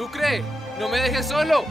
Lucre, no me dejes solo.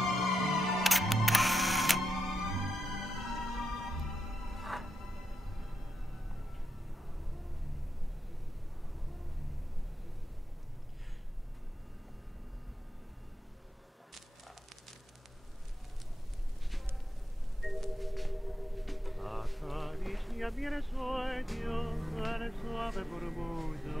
Mi sueño al suave murmullo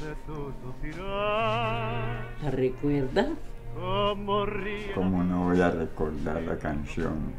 de tu suspirar. ¿La recuerda? Como ríe ¿Cómo no voy a recordar la canción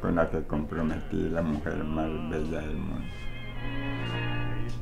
con la que comprometí la mujer más bella del mundo?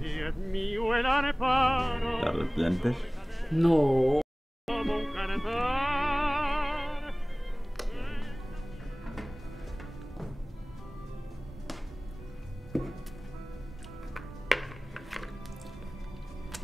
el ¿Te arrepientes? No.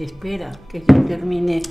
Espera, que yo termine,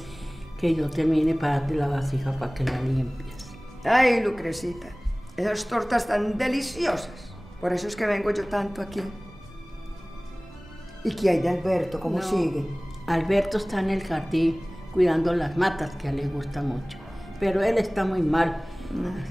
que yo termine para darte la vasija para que la limpies. Ay, Lucrecita, esas tortas tan deliciosas. Por eso es que vengo yo tanto aquí. ¿Y qué hay de Alberto? ¿Cómo No. sigue? Alberto está en el jardín cuidando las matas, que a él le gusta mucho. Pero él está muy mal.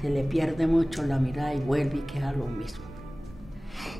Se le pierde mucho la mirada y vuelve y queda lo mismo.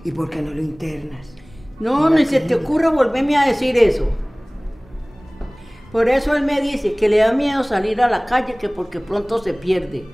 ¿Y por qué no lo internas? No, ni se te ocurra volverme a decir eso. Por eso él me dice que le da miedo salir a la calle, que porque pronto se pierde.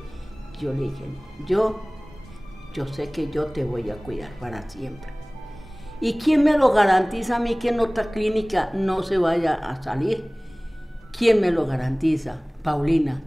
Yo le dije, yo, yo sé que yo te voy a cuidar para siempre. ¿Y quién me lo garantiza a mí que en otra clínica no se vaya a salir? ¿Quién me lo garantiza? Paulina.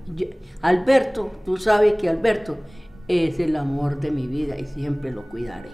Alberto, tú sabes que Alberto es el amor de mi vida y siempre lo cuidaré.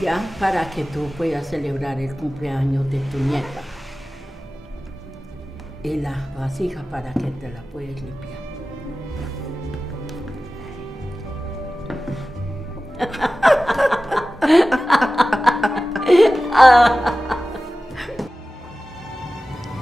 Ya para que tú puedas celebrar el cumpleaños de tu nieta. Y la vasija para que te la puedes limpiar.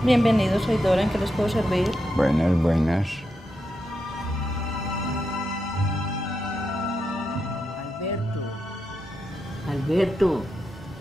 Bienvenido, soy Dora, ¿en qué les puedo servir? Buenas, buenas. Alberto,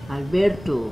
Alberto.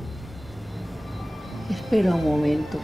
Espera un momento.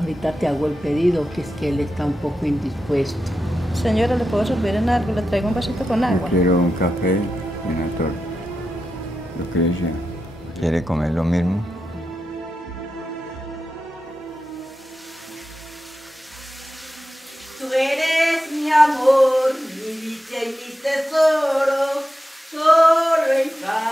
Ahorita te hago el pedido, que es que él está un poco indispuesto. Señora, ¿le puedo servir en algo? ¿Le traigo un vasito con Yo agua? quiero un café y una torta. Lucrecia, ¿quiere comer lo mismo?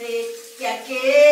e que aquele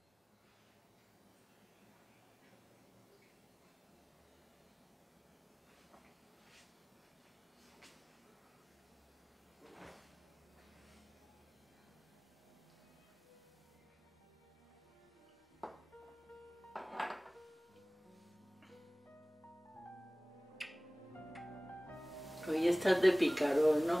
estás de picarón, ¿no?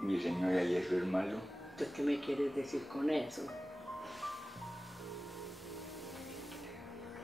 Mi señora, ¿y eso es malo? Pues, ¿qué me quieres decir con eso?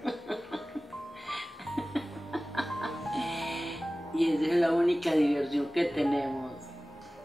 y esa es la única diversión que tenemos.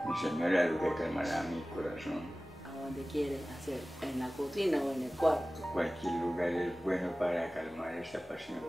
Mi señora, lo que calmará mi corazón. ¿A dónde quiere hacer? ¿En la cocina o en el cuarto? Cualquier lugar es bueno para calmar esta pasión.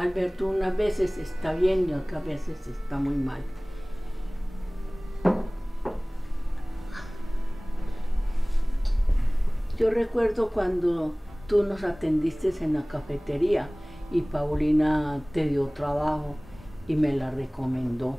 Alberto unas veces está bien y otras veces está muy mal. Yo recuerdo cuando tú nos atendiste en la cafetería y Paulina te dio trabajo y me la recomendó.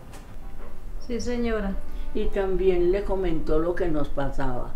Sí, señora. Y también le comentó lo que nos pasaba.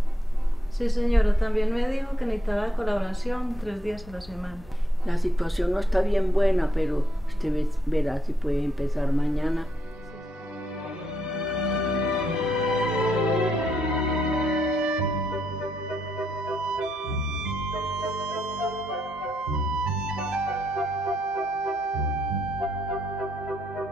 Sí, señora. También me dijo que necesitaba colaboración tres días a la semana. La situación no está bien buena, pero usted ve- verá si puede empezar mañana.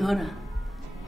Dora,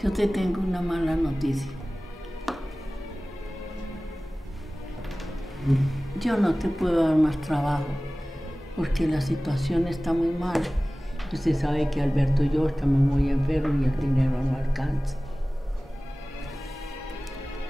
yo te tengo una mala noticia. Yo no te puedo dar más trabajo porque la situación está muy mal. Usted sabe que Alberto y yo estamos muy enfermos y el dinero no alcanza.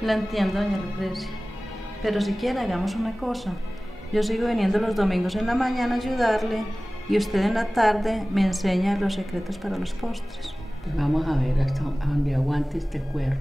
La entiendo, doña Lucrecia. Pero si quiere, hagamos una cosa. Yo sigo viniendo los domingos en la mañana a ayudarle y usted en la tarde me enseña los secretos para los postres. Pues vamos a ver hasta dónde aguante este cuerpo.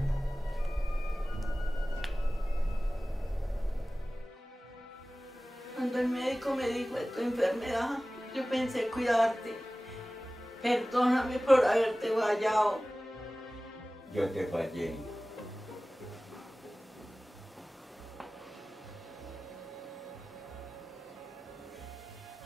Cuando el médico me dijo de tu enfermedad, yo pensé cuidarte. Perdóname por haberte fallado. Yo te fallé.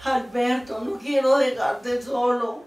Alberto, no quiero dejarte solo.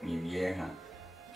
Mi vieja,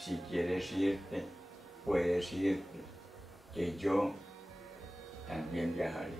si quieres irte, puedes irte, que yo también viajaré.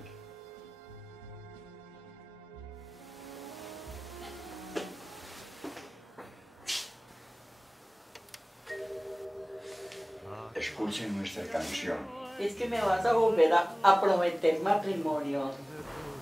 Escuchen nuestra canción. Es que me vas a volver a, a prometer matrimonio.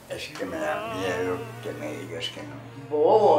Es que me da miedo que me digas que no.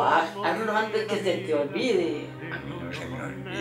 Haz- hazlo antes que se te olvide. A mí no se me olvida.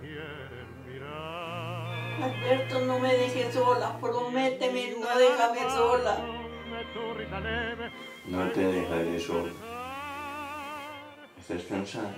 Me quieren mirar. Alberto, no me dejes sola, prométeme, no déjame sola. No te dejaré solo. ¿Estás cansada?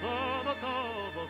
Todo, todo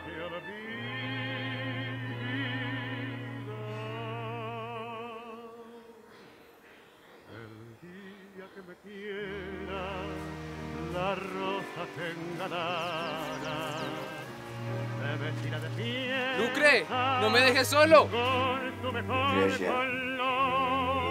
no me dejes solo. Lucrecia.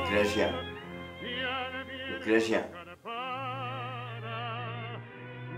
Lucrecia, Lucrecia. para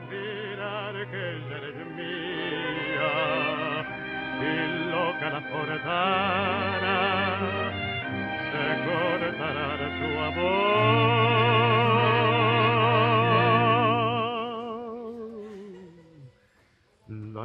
mirar que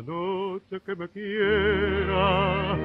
noche que me quiera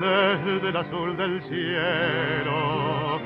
desde el azul del cielo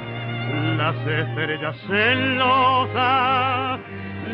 las estrellas celosas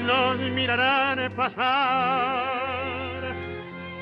nos mirarán pasar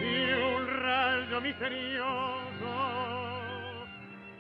y un rayo misterioso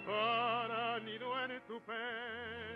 para nido en tu pecho